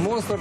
Монстр.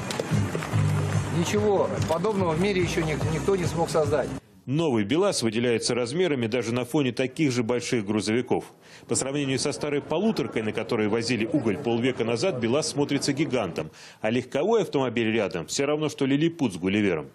Ничего подобного в мире еще ник- никто не смог создать. Новый БелАЗ выделяется размерами даже на фоне таких же больших грузовиков. По сравнению со старой полуторкой, на которой возили уголь полвека назад, БелАЗ смотрится гигантом. А легковой автомобиль рядом все равно, что лилипут с Гулливером.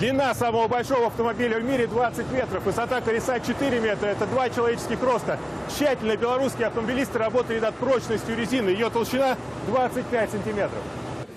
Длина самого большого автомобиля в мире 20 метров, высота колеса 4 метра. Это два человеческих роста. Тщательно белорусские автомобилисты работали над прочностью резины. Ее толщина 25 сантиметров.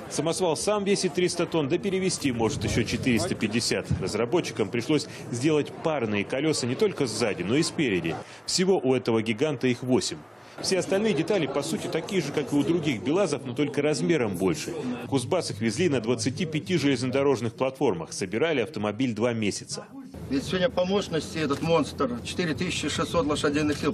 Самосвал сам весит 300 тонн, да перевести может еще 450. Разработчикам пришлось сделать парные колеса не только сзади, но и спереди. Всего у этого гиганта их 8. Все остальные детали, по сути, такие же, как и у других БелАЗов, но только размером больше. Кузбасс их везли на 25 железнодорожных платформах. Собирали автомобиль два месяца. Ведь сегодня по мощности этот монстр 4600 лошадиных сил.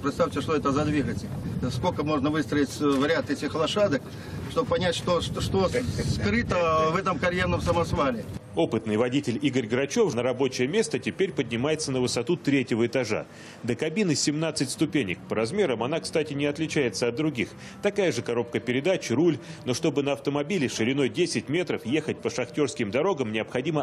Представьте, что это за двигатель. Сколько можно выстроить в ряд этих лошадок, чтобы понять, что, что, что скрыто в этом карьерном самосвале. Опытный водитель Игорь Грачев на рабочее место теперь поднимается на высоту третьего этажа. До кабины 17 ступенек. По размерам она, кстати, не отличается от других. Такая же коробка передач, руль. Но чтобы на автомобиле шириной 10 метров ехать по шахтерским дорогам, необходимо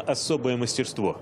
особое мастерство.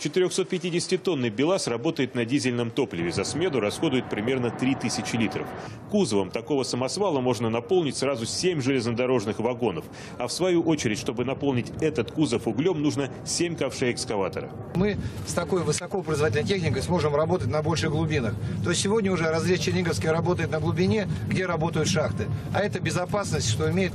450-тонный БелАЗ работает на дизельном топливе. За смену расходует примерно 3000 литров. Кузовом такого самосвала можно наполнить сразу 7 железнодорожных вагонов. А в свою очередь, чтобы наполнить этот кузов углем, нужно 7 ковшей экскаватора. Мы с такой высокопроизводительной техникой сможем работать на больших глубинах. То есть сегодня уже разрез Черниговский работает на глубине, где работают шахты. А это безопасность, что имеет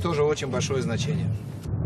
тоже очень большое значение.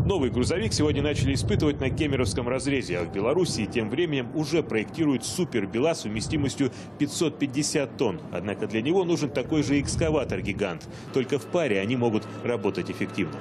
Новый грузовик сегодня начали испытывать на Кемеровском разрезе, а в Белоруссии тем временем уже проектируют супер БелАЗ вместимостью 550 тонн. Однако для него нужен такой же экскаватор-гигант. Только в паре они могут работать эффективно.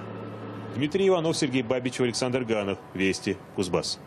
Дмитрий Иванов, Сергей Бабич, Александр Ганов. Вести. Кузбасс.